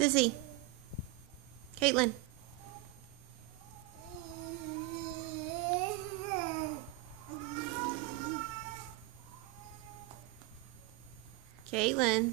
Sissy. Caitlin. Caitlin.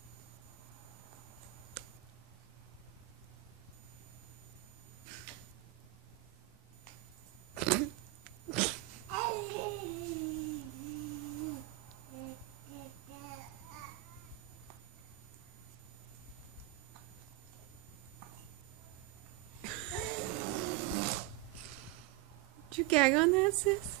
Did you gag on that, sis?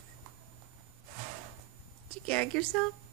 Did you gag yourself?